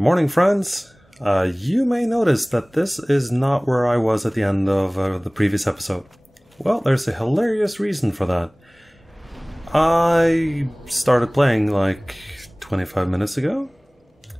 Morning, friends. Uh, you may notice that this is not where I was at the end of uh, the previous episode. Well, there's a hilarious reason for that. I started playing like 25 minutes ago.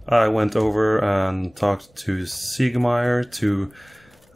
I went over and talked to Siegmeyer to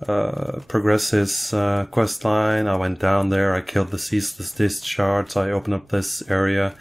uh, progress his uh, quest line. I went down there, I killed the ceaseless discharge, I opened up this area.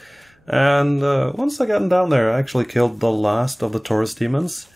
And uh, once I got down there, I actually killed the last of the Taurus demons.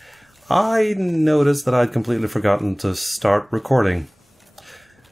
I noticed that I'd completely forgotten to start recording.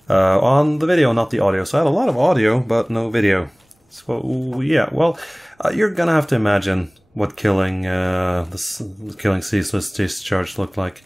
Uh, on the video, not the audio. So I had a lot of audio, but no video. So yeah, well, uh, you're gonna have to imagine what killing uh, this killing ceaseless discharge looked like.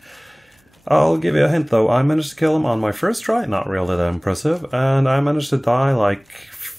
I'll give you a hint though. I managed to kill him on my first try, not really that impressive, and I managed to die like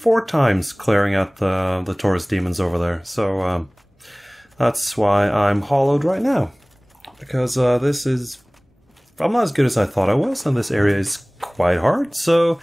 four times clearing out the the Taurus demons over there. So um, that's why I'm hollowed right now because uh, this is I'm not as good as I thought I was, and this area is quite hard. So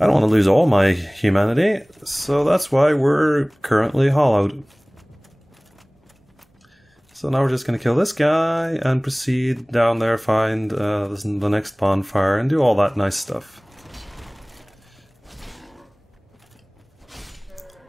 I don't want to lose all my humanity. So that's why we're currently hollowed. So now we're just going to kill this guy and proceed down there, find uh, the next bonfire, and do all that nice stuff.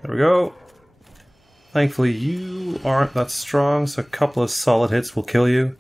There we go. Thankfully you aren't that strong, so a couple of solid hits will kill you.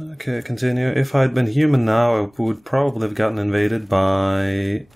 Okay, continue. If I'd been human now, I would probably have gotten invaded by...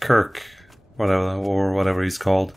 Kirk, whatever, or whatever he's called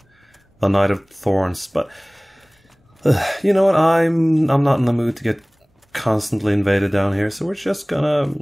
the Knight of Thorns. But uh, you know what? I'm I'm not in the mood to get constantly invaded down here. So we're just gonna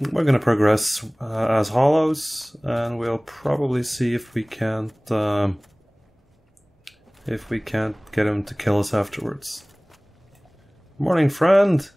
we're gonna progress uh, as hollows, and we'll probably see if we can't um, if we can't get him to kill us afterwards. Morning, friend.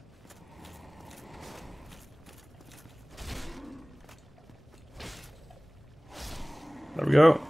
There we go.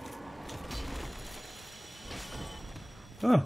Oh.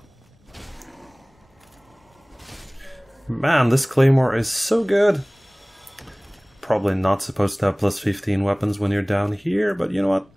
Man, this claymore is so good. Probably not supposed to have plus 15 weapons when you're down here, but you know what?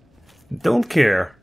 Don't care.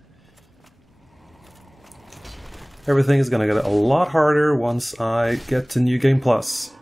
Everything is gonna get a lot harder once I get to New Game Plus.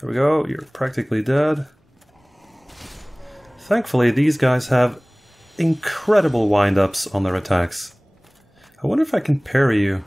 There we go, you're practically dead. Thankfully, these guys have incredible wind-ups on their attacks. I wonder if I can parry you.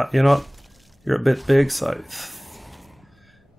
Uh, you know? You're a bit big, so I th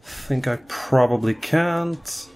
think I probably can't.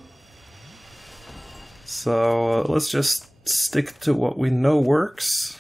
So uh, let's just stick to what we know works.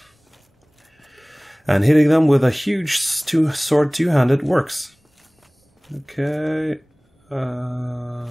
And hitting them with a huge two sword two-handed works. Okay. Uh,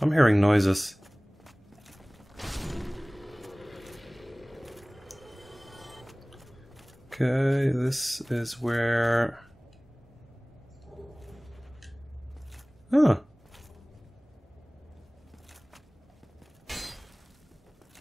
I'm hearing noises. Okay, this is where... Huh.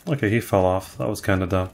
Okay, he fell off. That was kind of dumb.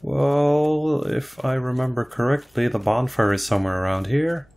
Well, if I remember correctly, the bonfire is somewhere around here.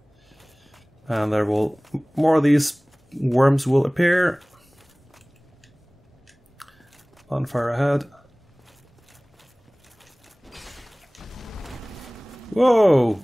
And there will... More of these worms will appear. Bonfire ahead. Whoa!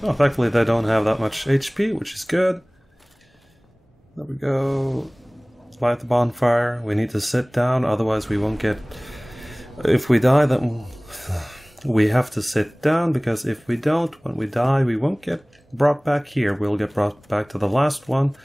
Oh, thankfully they don't have that much HP, which is good. There we go. Light the bonfire. We need to sit down, otherwise we won't get... If we die, then we have to sit down, because if we don't, when we die, we won't get brought back here. We'll get brought back to the last one,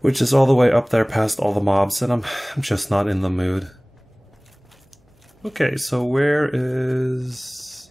which is all the way up there past all the mobs, and I'm, I'm just not in the mood. Okay, so where is...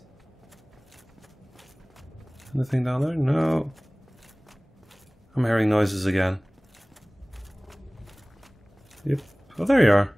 Anything down there? No. I'm hearing noises again. Yep. Oh, there you are.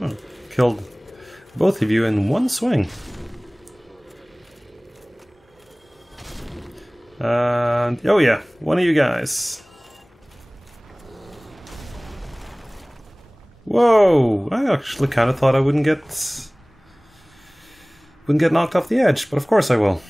Oh, killed both of you in one swing. And, oh yeah, one of you guys. Whoa! I actually kind of thought I wouldn't get wouldn't get knocked off the edge, but of course I will.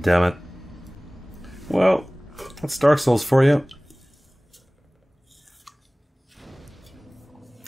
Damn it. Well, that's Dark Souls for you.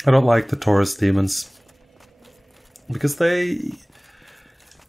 I don't like the Taurus demons. Because they...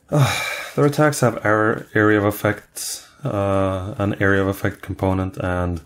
Uh, their attacks have area of effect, uh, an area of effect component, and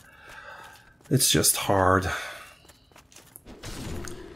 it's just hard.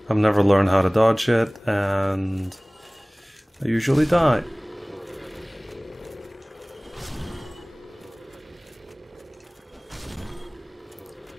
I've never learned how to dodge it, and I usually die.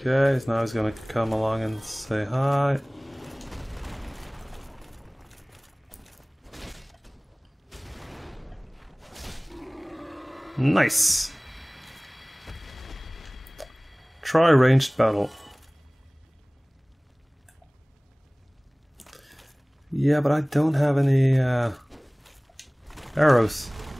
Okay, now he's gonna come along and say hi. Nice! Try ranged battle. Yeah, but I don't have any uh, arrows.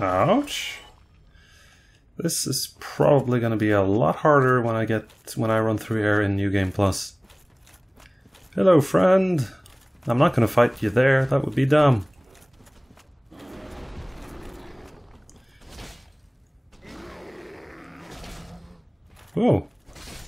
Ouch. This is probably going to be a lot harder when I get when I run through here in New Game Plus. Hello, friend. I'm not going to fight you there. That would be dumb. Oh, Whoa.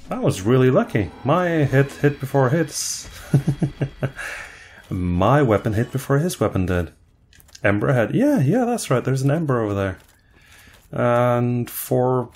That was really lucky. My hit hit before hits. My weapon hit before his weapon did. Ember head. Yeah, yeah, that's right. There's an ember over there. And for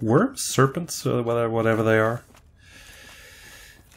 worms, serpents, uh, whatever, whatever they are.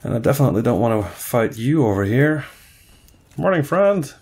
And I definitely don't want to fight you over here. Morning, friend.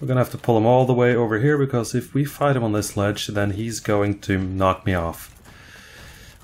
We're gonna have to pull him all the way over here because if we fight him on this ledge, then he's going to knock me off.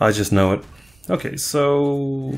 I just know it. Okay, so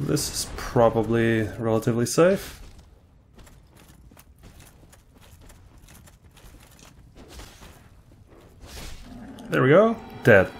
this is probably relatively safe. There we go. Dead.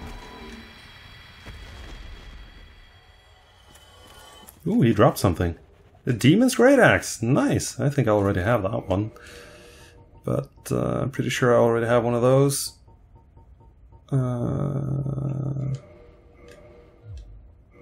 Ooh, he dropped something. The Demon's Great Axe. Nice. I think I already have that one. But uh, I'm pretty sure I already have one of those. Uh,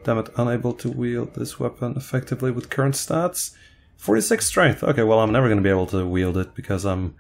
damn it, unable to wield this weapon effectively with current stats. 46 strength. Okay, well, I'm never going to be able to wield it because I'm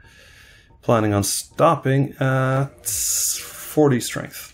planning on stopping at 40 strength.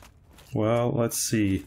Well, let's see.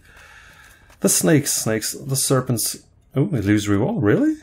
The snakes, snakes, the serpents. Oh, illusory wall, really?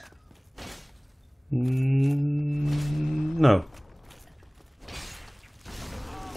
Mm, no.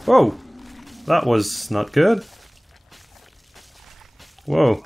Whoa! That was not good. Whoa.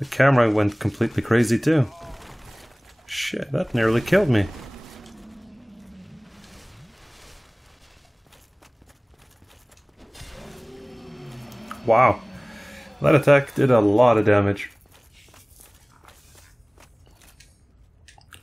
The camera went completely crazy too. Shit, that nearly killed me. Wow. That attack did a lot of damage.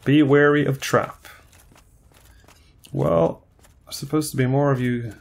Be wary of trap. Well, there's supposed to be more of you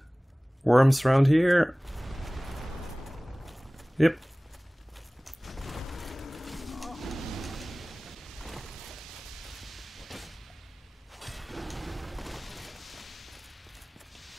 worms around here. Yep.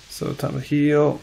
So time to heal.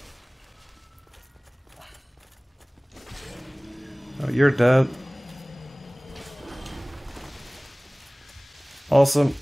Oh, you're dead. Awesome.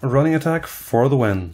Running attack for the win.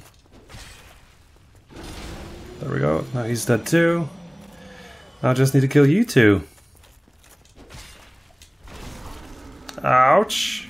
There we go. Now he's dead too. I just need to kill you two. Ouch.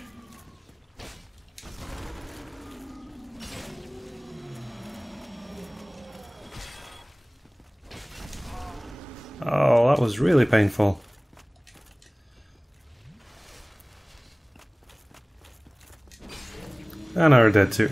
Oh, that was really painful. And are dead too.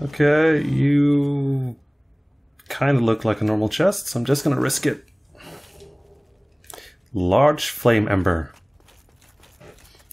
Okay, you kind of look like a normal chest, so I'm just gonna risk it. Large flame ember.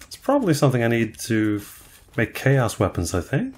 It's probably something I need to make chaos weapons, I think.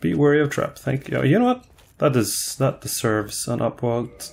Be wary of trap. Thank you. You know what? That is that deserves an upvote.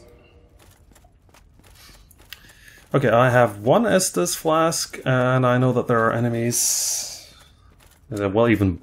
Okay, I have one Estus flask, and I know that there are enemies well, even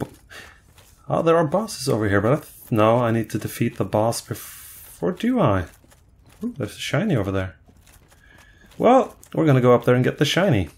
Oh, there are bosses over here, but no, I need to defeat the boss before, do I? Ooh, there's a shiny over there. Well, we're gonna go up there and get the shiny.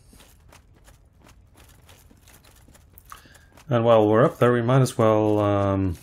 And while we're up there, we might as well um,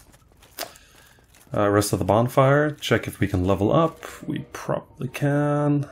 uh, rest of the bonfire, check if we can level up. We probably can.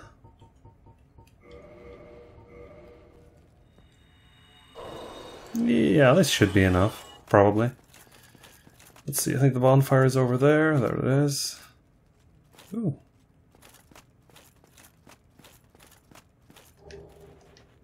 Yeah, this should be enough, probably. Let's see, I think the bonfire is over there. There it is. Ooh.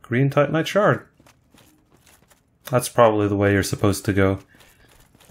Green Titanite Shard. That's probably the way you're supposed to go.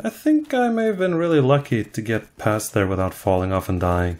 I think I may have been really lucky to get past there without falling off and dying.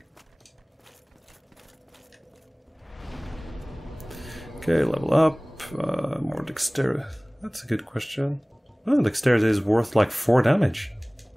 Okay, level up. Uh, more dexterity. That's a good question. Oh, dexterity is worth like 4 damage.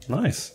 Nice.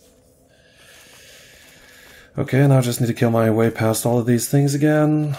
Okay, now I just need to kill my way past all of these things again.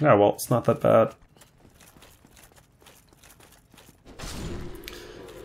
Ah, well, it's not that bad.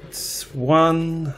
It's one.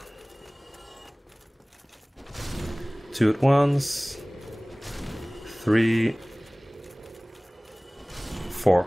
Two at once. Three. Four.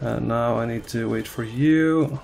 And now I need to wait for you.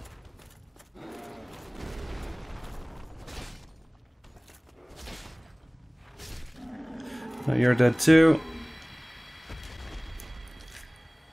Now you're dead too.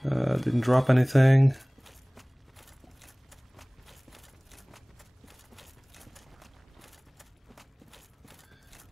Uh, didn't drop anything.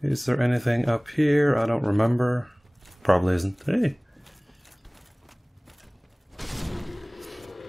Is there anything up here? I don't remember. Probably isn't. Hey.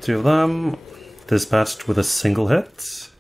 Two of them. Dispatched with a single hit.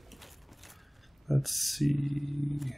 Let's see.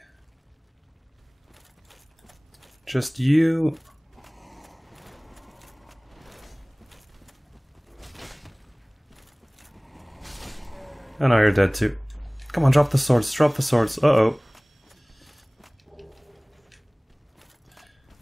Just you. Oh, and now you're dead too. Come on, drop the swords, drop the swords. Uh-oh.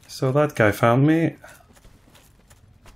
So that guy found me.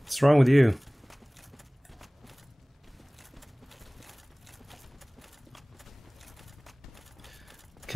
What's wrong with you?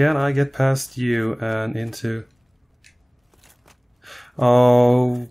Can I get past you and into... Oh...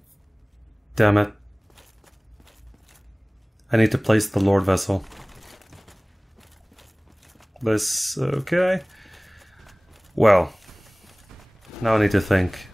Damn it. I need to place the Lord Vessel. This... okay. Well. Now I need to think.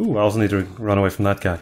Ooh, I also need to run away from that guy.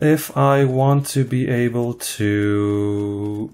If I want to be able to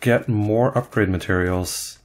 get more upgrade materials,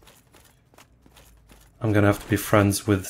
I'm gonna have to be friends with.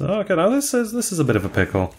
Okay, now this is this is a bit of a pickle.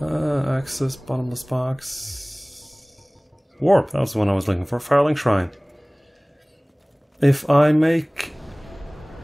Uh, access bottomless box. Warp. That was the one I was looking for. Firelink Shrine. If I make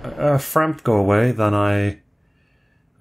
a Frampt go away, then I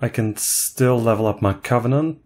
I can still level up my Covenant.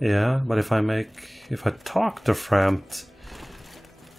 Yeah, but if I make if I talk to Frampt,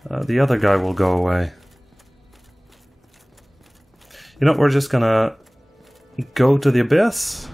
uh, the other guy will go away. You know, we're just gonna go to the abyss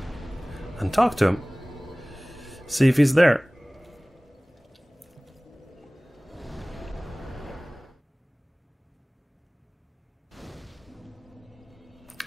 and talk to him. See if he's there.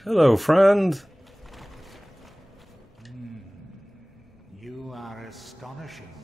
Hello, friend. Mm, you are astonishing.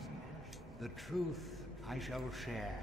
The truth I shall share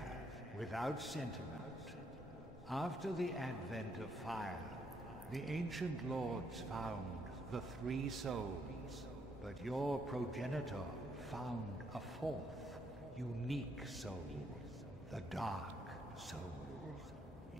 without sentiment. After the advent of fire, the ancient lords found the three souls, but your progenitor found a fourth, unique soul, the Dark Soul.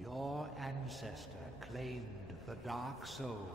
Your ancestor claimed the Dark Soul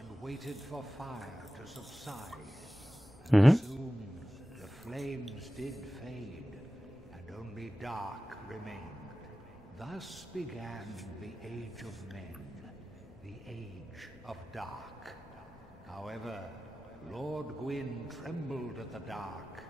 and waited for fire to subside. And Mhm. soon the flames did fade, only dark remained. Thus began the Age of Men, the Age of Dark. However, Lord Gwyn trembled at the dark,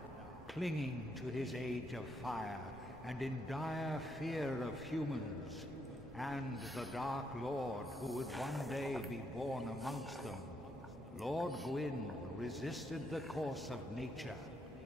clinging to his Age of Fire and in dire fear of humans and the Dark Lord who would one day be born amongst them. Lord Gwyn resisted the course of nature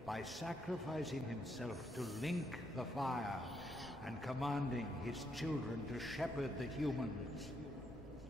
by sacrificing himself to link the fire and commanding his children to shepherd the humans.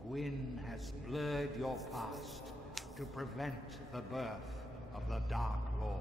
Gwyn has blurred your past to prevent the birth of the Dark Lord.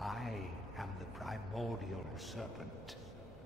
I am the primordial serpent.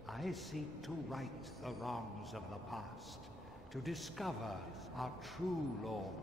I seek to right the wrongs of the past, to discover our true Lord.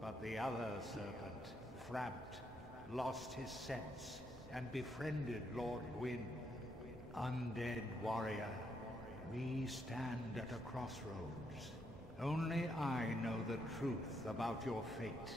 But the other serpent, Frampt, lost his sense and befriended Lord Gwyn. Undead warrior, we stand at a crossroads. Only I know the truth about your fate.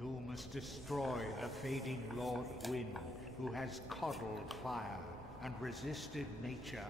You must destroy the fading Lord Gwyn, who has coddled fire and resisted nature,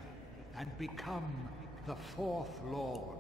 and become the fourth Lord,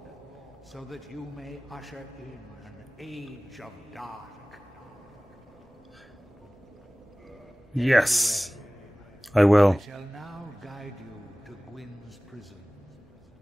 so that you may usher in an age of dark. Yes, I will. I shall now guide you to Gwyn's prison.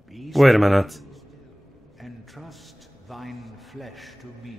Be Wait a minute. Entrust thine flesh to me.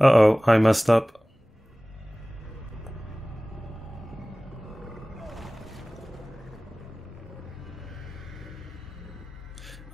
Uh oh, I messed up.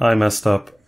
I messed up.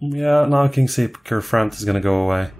Yeah, now King Seeker Frampt is gonna go away.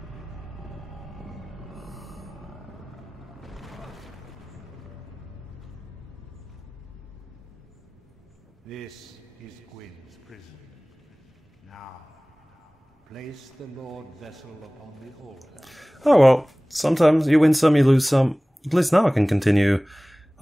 Vessel upon the. Oh well, sometimes you win some, you lose some. At least now I can continue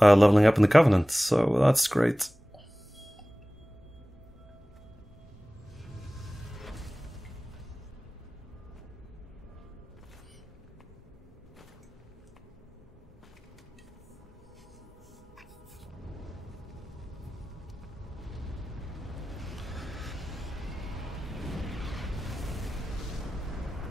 uh, leveling up in the Covenant, so that's great.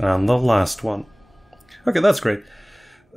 And the last one. Okay, that's great.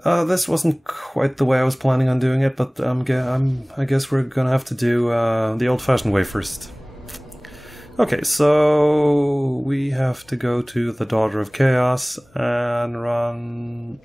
Uh, this wasn't quite the way I was planning on doing it, but um, I'm, I guess we're gonna have to do uh, the old-fashioned way first. Okay, so we have to go to the Daughter of Chaos and run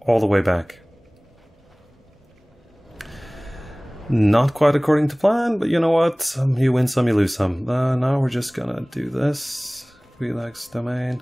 all the way back. Not quite according to plan, but you know what? Um, you win some, you lose some. Uh, now we're just gonna do this. Relax domain.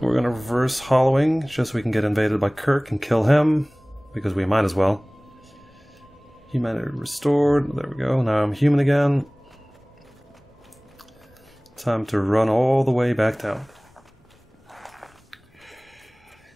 We're gonna reverse hollowing just so we can get invaded by Kirk and kill him, because we might as well. Humanity restored. There we go. Now I'm human again. Time to run all the way back down.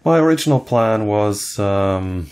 My original plan was um,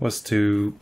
was to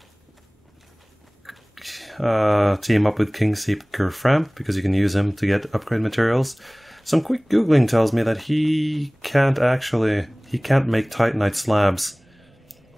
uh, team up with King Seeker Frampt because you can use him to get upgrade materials. Some quick googling tells me that he can't actually he can't make Titanite slabs,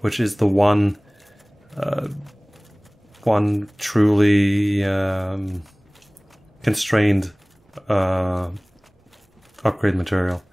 which is the one uh, one truly um, constrained uh, upgrade material.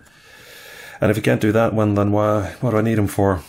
And if you can't do that one, then why what do I need him for?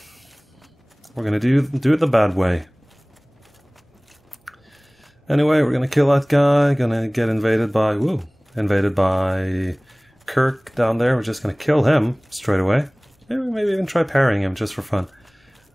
We're gonna do do it the bad way. Anyway, we're gonna kill that guy. Gonna get invaded by woo, invaded by Kirk down there. We're just gonna kill him straight away. Maybe maybe even try parrying him just for fun.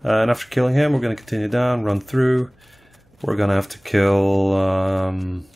Uh, and after killing him, we're gonna continue down, run through. We're gonna have to kill um,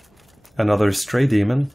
another stray demon.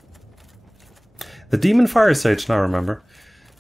The demon fire sage now remember,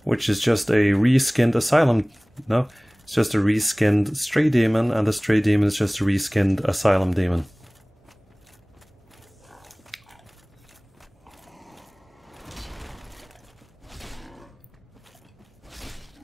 which is just a reskinned asylum. No, it's just a reskinned stray demon, and the stray demon is just a reskinned asylum demon.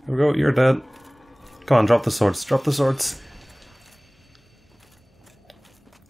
There we go, you're dead. Come on, drop the swords, drop the swords.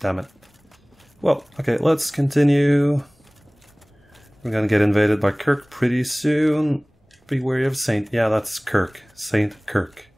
Damn it. Well, okay, let's continue. We're gonna get invaded by Kirk pretty soon. Be wary of Saint. Yeah, that's Kirk. Saint Kirk.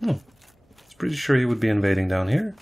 Hmm. I was pretty sure he would be invading down here.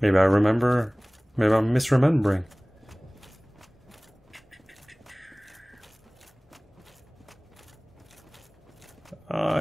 Maybe I remember. Maybe I'm misremembering.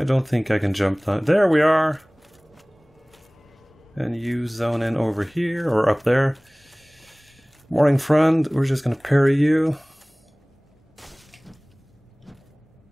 Don't think I can jump down. There we are. And you zone in over here or up there. Morning, friend. We're just gonna parry you.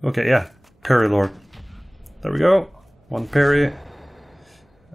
Okay, yeah. Parry Lord. There we go. One parry.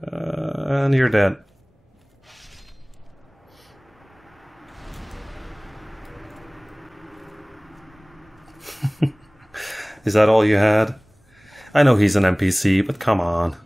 Uh, and you're dead. Is that all you had? I know he's an NPC, but come on.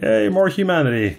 Yay, more humanity!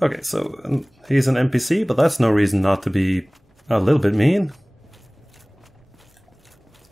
Okay, so um, he's an NPC, but that's no reason not to be a little bit mean.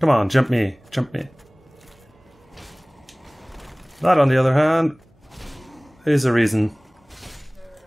Come on, jump me, jump me. That, on the other hand, is a reason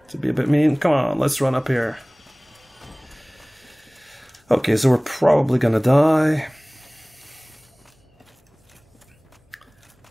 to be a bit mean. Come on, let's run up here. Okay, so we're probably gonna die.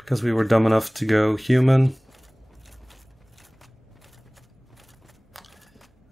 Because we were dumb enough to go human.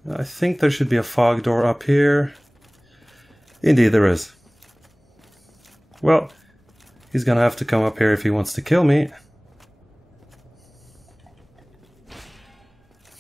I think there should be a fog door up here. Indeed, there is. Well, he's gonna have to come up here if he wants to kill me.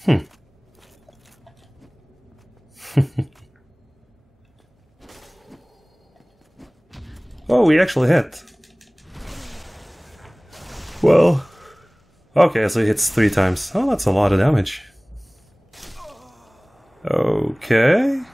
Hmm. oh, we actually hit. Well, okay, so he hits three times. Oh, that's a lot of damage. Okay.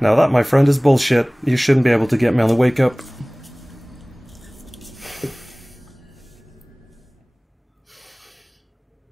Now that, my friend, is bullshit. You shouldn't be able to get me on the wake up.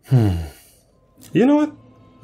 Hmm. You know what?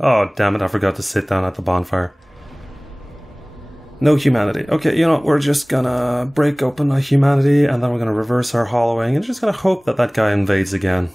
Oh, damn it, I forgot to sit down at the bonfire. No humanity. Okay, you know what? We're just gonna break open a humanity and then we're gonna reverse our hollowing and just gonna hope that that guy invades again.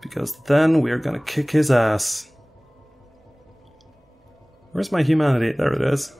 Because then we're gonna kick his ass. Where's my humanity? There it is.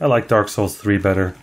I like Dark Souls 3 better.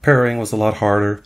Parrying was a lot harder.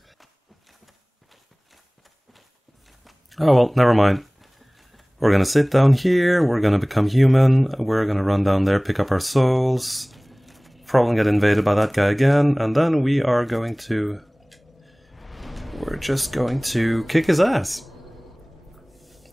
Oh well, never mind. We're gonna sit down here, we're gonna become human, we're gonna run down there, pick up our souls, probably get invaded by that guy again, and then we are going to... We're just going to kick his ass.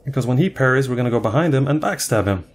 Because when he parries, we're gonna go behind him and backstab him.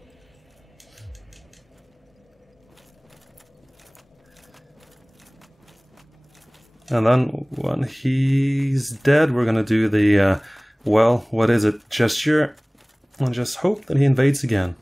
And then when he's dead, we're gonna do the, uh, well, what is it, gesture, and just hope that he invades again.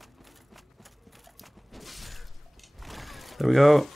There we go.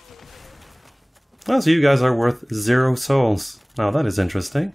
Oh, so you guys are worth zero souls. Now that is interesting.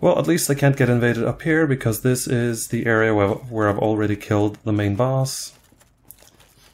Well, at least I can't get invaded up here because this is the area where, where I've already killed the main boss.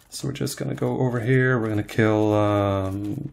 So we're just gonna go over here, we're gonna kill um,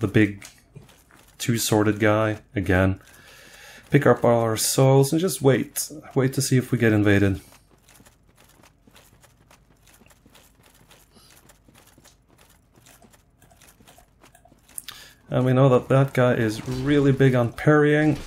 the big two-sworded guy again. Pick up all our souls and just wait. Wait to see if we get invaded. And we know that that guy is really big on parrying.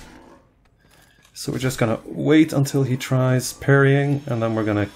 So we're just gonna wait until he tries parrying and then we're gonna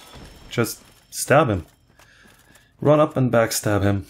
just stab him. Run up and backstab him.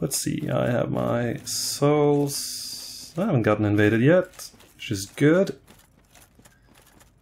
Let's see, I have my souls. I haven't gotten invaded yet, which is good.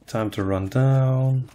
Time to run down.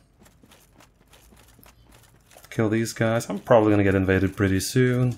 Kill these guys. I'm probably gonna get invaded pretty soon.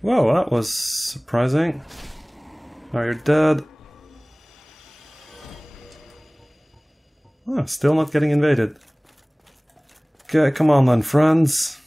Whoa, that was surprising. Now you're dead. Oh, still not getting invaded. Okay, come on then, friends.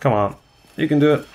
Come on, you can do it.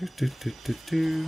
Do, do, do, do, do.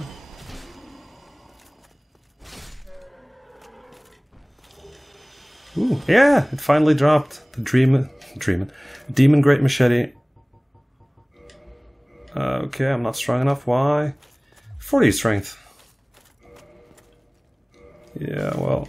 Yeah, it finally dropped. The dream Dreamin. Demon Great Machete. Uh, okay, I'm not strong enough. Why? 40 strength. Yeah, well.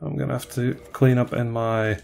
I'm gonna have to clean up in my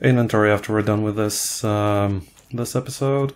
inventory after we're done with this um, this episode.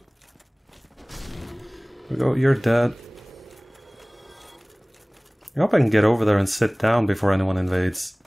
we go. You're dead. I hope I can get over there and sit down before anyone invades.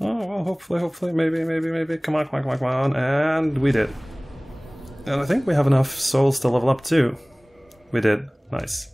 Oh, well, hopefully, hopefully, maybe, maybe, maybe. Come on, come on, come on, come on. And we did. And I think we have enough souls to level up too. We did. Nice.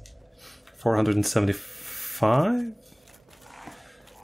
475?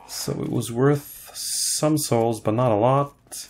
So it was worth some souls, but not a lot.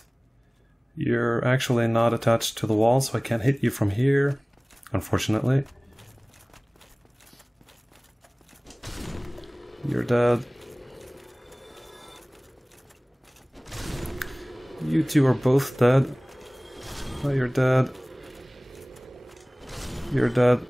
You're actually not attached to the wall, so I can't hit you from here, unfortunately. You're dead. You two are both dead. Oh, you're dead. You're dead.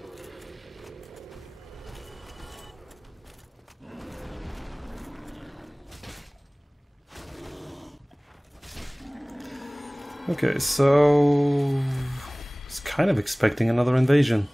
Okay, so... I was kind of expecting another invasion.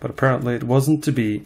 But apparently it wasn't to be.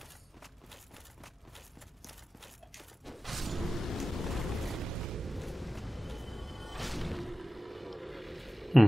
Hmm.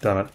Damn it.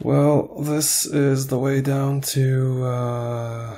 Well, this is the way down to, uh,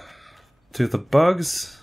to the bugs.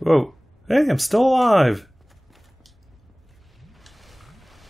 Whoa. Hey, I'm still alive!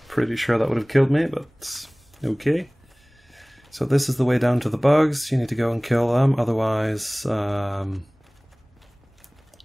Pretty sure that would have killed me, but okay. So this is the way down to the bugs. You need to go and kill them, otherwise um,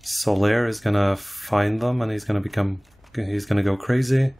Solaire is gonna find them and he's gonna become he's gonna go crazy.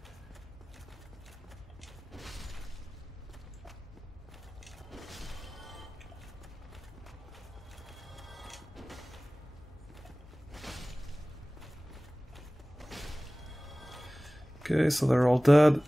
Okay, so they're all dead.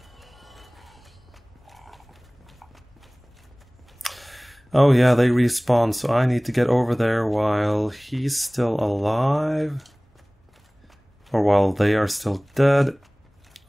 Oh yeah, they respawn, so I need to get over there while he's still alive. Or while they are still dead.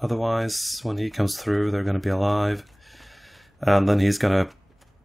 Otherwise, when he comes through, they're going to be alive. And then he's going to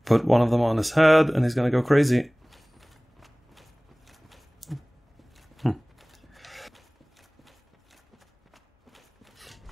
put one of them on his head, and he's going to go crazy. Hmm.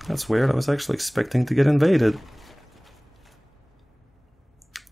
That's weird, I was actually expecting to get invaded.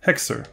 Hexer.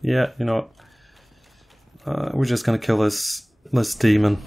Yeah, you know uh, we're just gonna kill this this demon.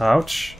Ouch.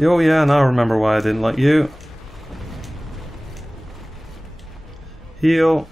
Oh yeah, now I remember why I didn't like you. Heal.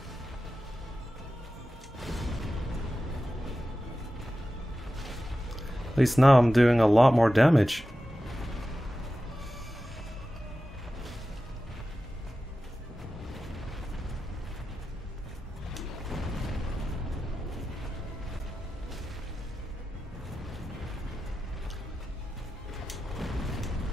Least now I'm doing a lot more damage.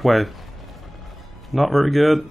Shockwave. Not very good.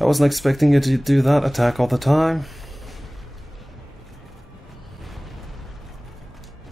I wasn't expecting you to do that attack all the time.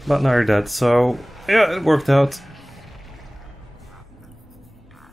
But now you're dead, so yeah, it worked out.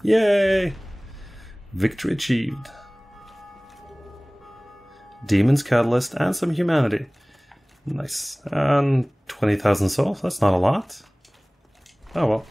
Yay! Victory achieved. Demon's Catalyst and some humanity. Nice. And 20,000 souls, that's not a lot. Oh well.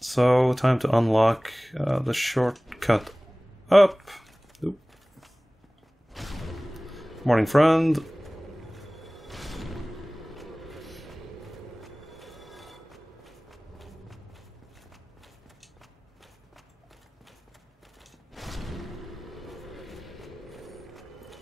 So, time to unlock uh, the shortcut up. Oop. Morning, friend.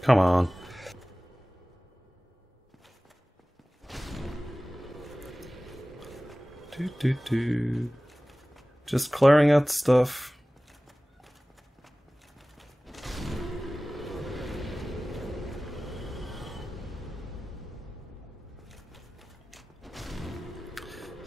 Come on. Do do do. Just clearing out stuff.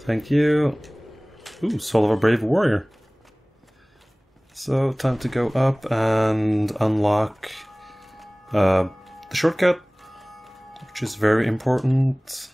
Thank you. Ooh, Soul of a Brave Warrior. So, time to go up and unlock uh, the shortcut, which is very important.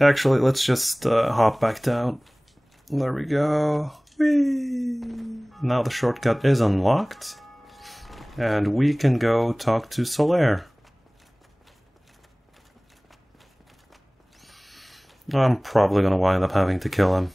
Actually, let's just uh, hop back down. There we go. Whee! Now the shortcut is unlocked. And we can go talk to Solaire. I'm probably going to wind up having to kill him.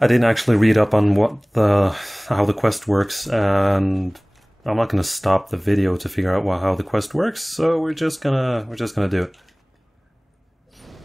I didn't actually read up on what the how the quest works, and I'm not going to stop the video to figure out how the quest works. So we're just gonna we're just gonna do it.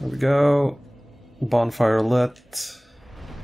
There we go. Bonfire lit.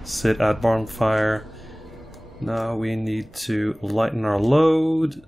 Sit at bonfire. Now we need to lighten our load.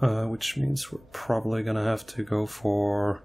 Uh, which means we're probably gonna have to go for...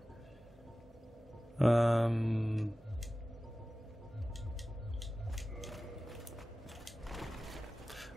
Um,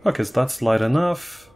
okay, so that's light enough.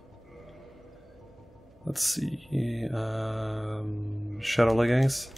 Let's see... Um, shadow leggings.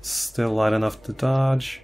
Still light enough to dodge.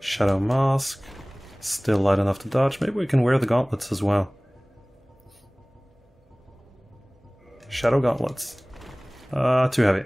Shadow Mask. Still light enough to dodge. Maybe we can wear the gauntlets as well. Shadow Gauntlets. Uh, too heavy.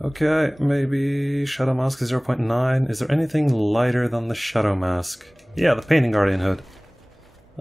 Okay, maybe Shadow Mask is 0.9. Is there anything lighter than the Shadow Mask? Yeah, the Painting Guardian Hood.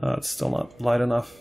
Uh, it's still not light enough.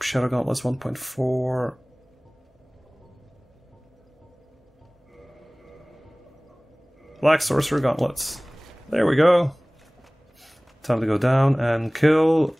Shadow Gauntlets 1.4. Black Sorcerer Gauntlets. There we go. Time to go down and kill...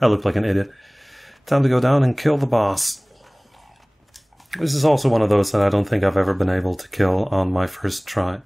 I look like an idiot. Time to go down and kill the boss. This is also one of those that I don't think I've ever been able to kill on my first try.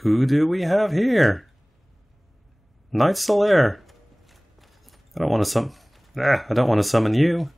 Who do we have here? Knight Solaire. I don't want to summon. Ah, I don't want to summon you.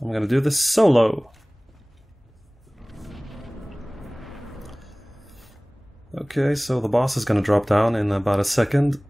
I'm gonna do this solo. Okay, so the boss is gonna drop down in about a second.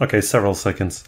Okay, several seconds.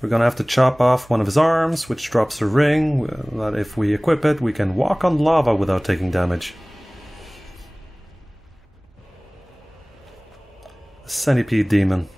We're gonna have to chop off one of his arms, which drops a ring, that if we equip it, we can walk on lava without taking damage. Centipede Demon.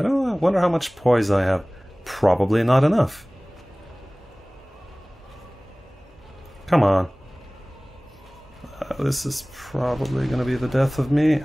Oh, I wonder how much poise I have. Probably not enough. Come on. Uh, this is probably gonna be the death of me.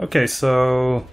Okay, so...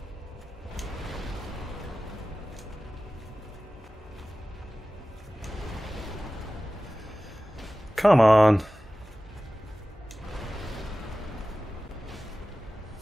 Come on.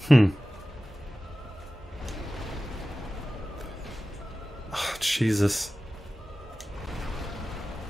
Hmm. Oh, Jesus.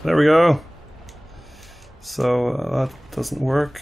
There we go. So uh, that doesn't work.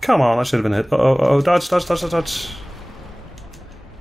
Come on, I should have been hit. Uh oh, oh, dodge, dodge, dodge, dodge.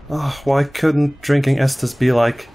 Oh, why couldn't drinking Estus be like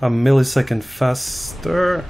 a millisecond faster?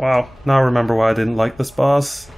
Wow, now I remember why I didn't like this boss.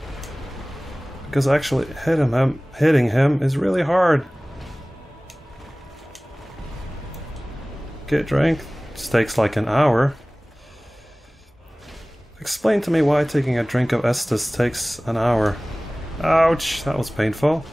Because actually hitting him, hitting him is really hard. Get drink. This takes like an hour. Explain to me why taking a drink of Estus takes an hour. Ouch, that was painful.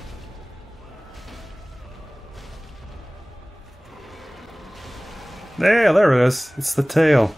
There, there it is. It's the tail.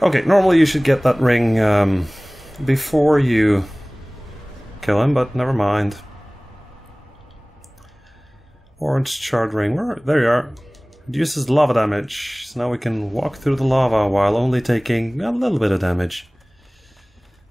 Okay, normally you should get that ring um, before you kill him, but never mind. Orange charred ring. Where? There you are. Reduces lava damage. So now we can walk through the lava while only taking a little bit of damage.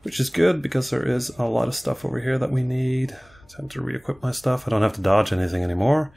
Which is good because there is a lot of stuff over here that we need. Time to re-equip my stuff. I don't have to dodge anything anymore.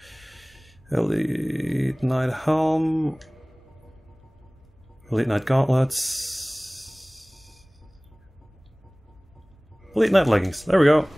Elite Knight Helm. Elite Knight Gauntlets. Elite Knight Leggings. There we go.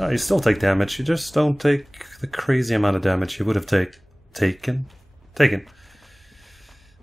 Oh, you still take damage. You just don't take the crazy amount of damage you would have take, taken. Taken.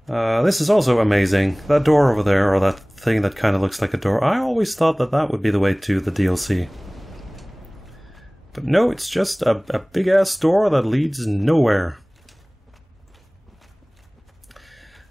Uh, this is also amazing. That door over there, or that thing that kind of looks like a door, I always thought that that would be the way to the DLC. But no, it's just a, a big-ass door that leads nowhere.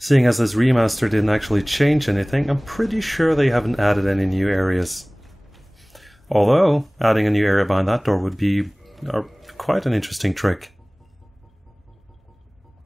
Seeing as this remaster didn't actually change anything, I'm pretty sure they haven't added any new areas. Although, adding a new area behind that door would be uh, quite an interesting trick.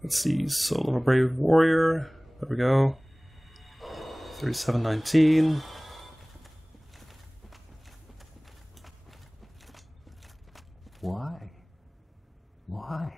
Let's see, Soul of a Brave Warrior. There we go. 3719. Why? Why?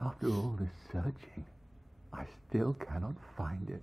After all this searching, still cannot find it.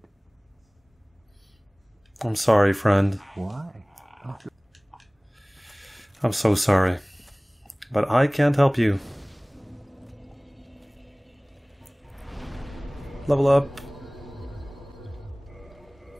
I'm sorry, friend. Why? I'm so sorry. But I can't help you. Level up.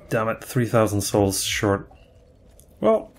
Damn it, 3,000 souls short. Well.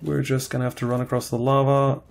We're just gonna have to run across the lava.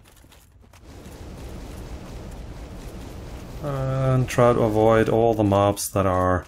And try to avoid all the mobs that are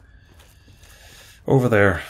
over there.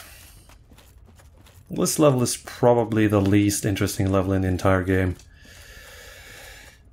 This level is probably the least interesting level in the entire game.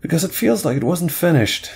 Because it feels like it wasn't finished.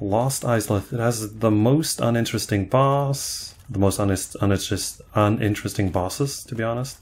Lost Izalith. It has the most uninteresting boss, the most uninterest, uninteresting bosses, to be honest.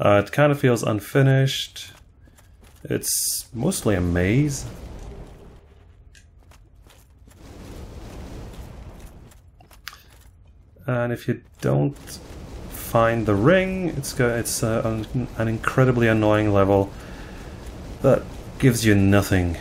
Uh, it kind of feels unfinished. It's mostly a maze. And if you don't find the ring, it's it's uh, an, an incredibly annoying level that gives you nothing.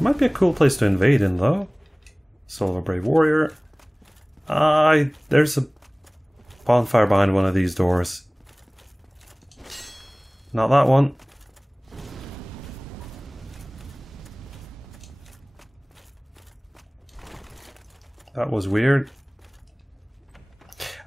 Might be a cool place to invade in, though. Soul of a Brave Warrior. Ah, there's a bonfire behind one of these doors. Not that one. That was weird.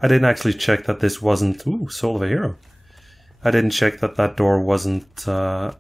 I didn't actually check that this wasn't... Ooh, Soul of a Hero. I didn't check that that door wasn't uh,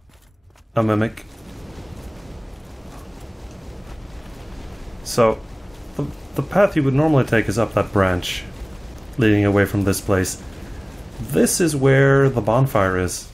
a mimic. So, the, the path you would normally take is up that branch, leading away from this place. This is where the bonfire is.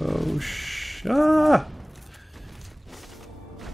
Oh, sh... Ah!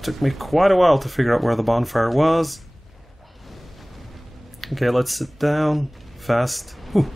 Took me quite a while to figure out where the bonfire was. Okay, let's sit down fast. Whew.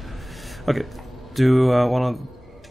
Okay, do uh, want to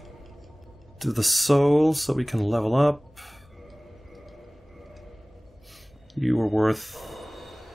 do the soul so we can level up. You were worth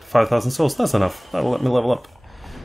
5,000 souls. That's enough. That'll let me level up.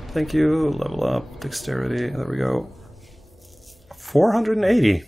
Thank you. Level up. Dexterity. There we go. 480.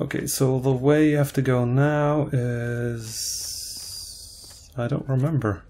Okay, so the way you have to go now is... I don't remember.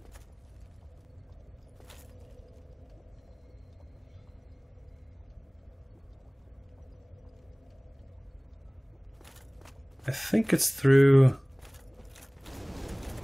I think it's through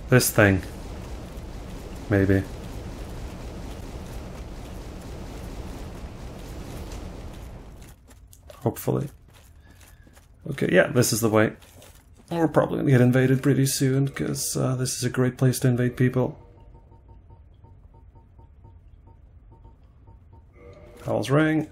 this thing. Maybe. Hopefully. Okay, yeah, this is the way. We're probably going to get invaded pretty soon, because uh, this is a great place to invade people. Calls Ring.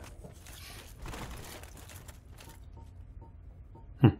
Hm.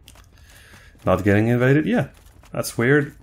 Not getting invaded? Yeah, that's weird.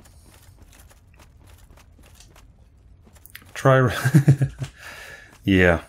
Try... yeah.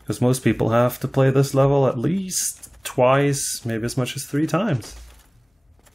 Because most people have to play this level at least twice, maybe as much as three times.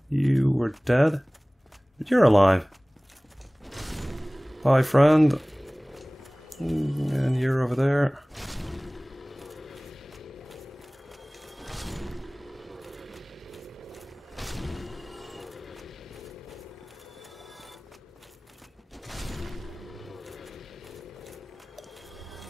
You were dead? But you're alive. Bye, friend. And you're over there.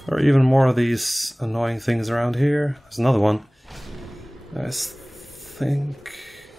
There are even more of these annoying things around here. There's another one. I think...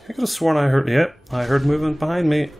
I could have sworn I heard... Yep, I heard movement behind me.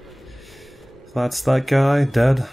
That's that guy, dead.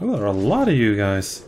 Oh, there are a lot of you guys.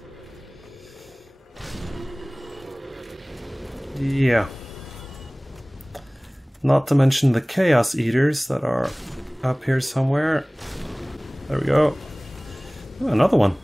Yeah. Not to mention the Chaos Eaters that are up here somewhere. There we go. Ooh, another one.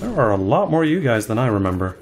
There are a lot more you guys than I remember.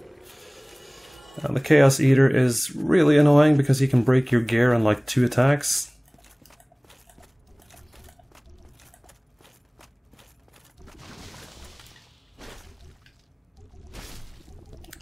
Uh, the Chaos Eater is really annoying because he can break your gear in like two attacks.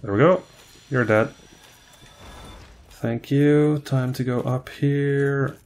There we go. You're dead. Thank you. Time to go up here.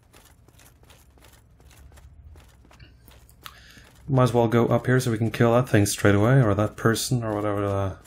Might as well go up here so we can kill that thing straight away, or that person, or whatever. The...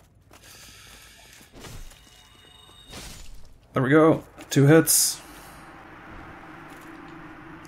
There we go. Two hits.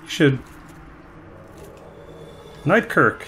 You should... Knight Kirk!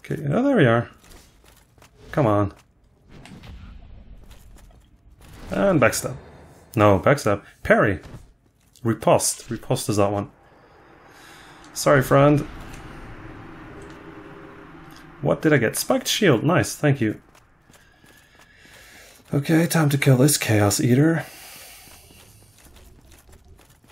Okay, oh, there we are. Come on. And backstab. No, backstab. Parry. Riposte. Riposte is that one. Sorry, friend. What did I get? Spiked shield. Nice, thank you. Okay, time to kill this Chaos Eater.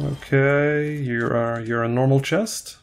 Okay, you're you're a normal chest.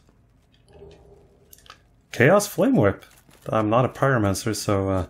Chaos Flame Whip. I'm not a pyromancer, so uh,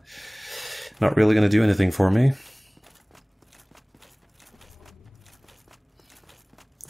not really going to do anything for me.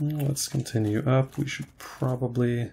Let's continue up. We should probably...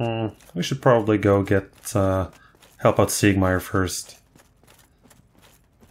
Uh, we should probably go get uh, help out Siegmeyer first.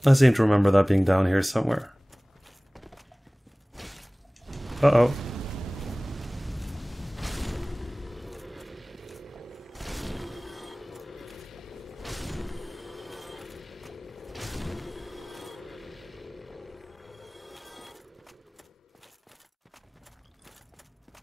I seem to remember that being down here somewhere. Uh-oh.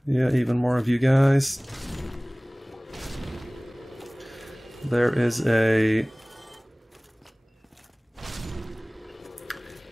Yeah, even more of you guys. There is a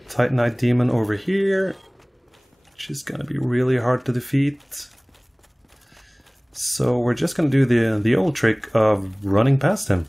Titanite demon over here, going to be really hard to defeat. So we're just to do the the old trick of running past him.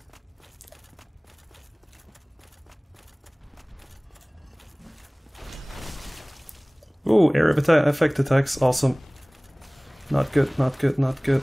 Oh, area effect attacks, awesome. Not good, not good, not good.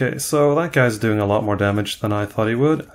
Okay, so that guy's doing a lot more damage than I thought he would.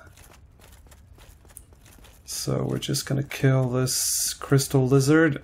So we're just gonna kill this crystal lizard.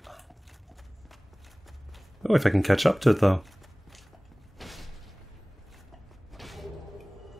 Oh, if I can catch up to it though.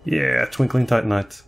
Yeah, Twinkling Titanite.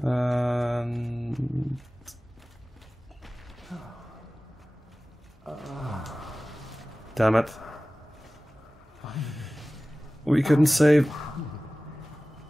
And um, Damn it. We couldn't save...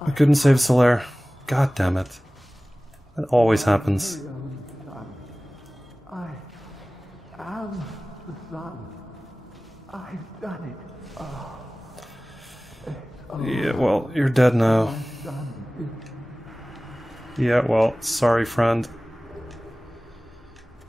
We couldn't save Solaire. God damn it. That always happens. I am the sun. I've done it. Oh. Yeah, well, you're dead now. Yeah, well, sorry, friend.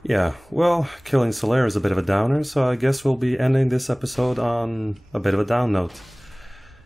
Yeah, well, killing Solaire is a bit of a downer, so I guess we'll be ending this episode on a bit of a down note.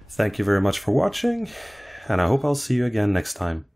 Thank you very much for watching, and I hope I'll see you again next time.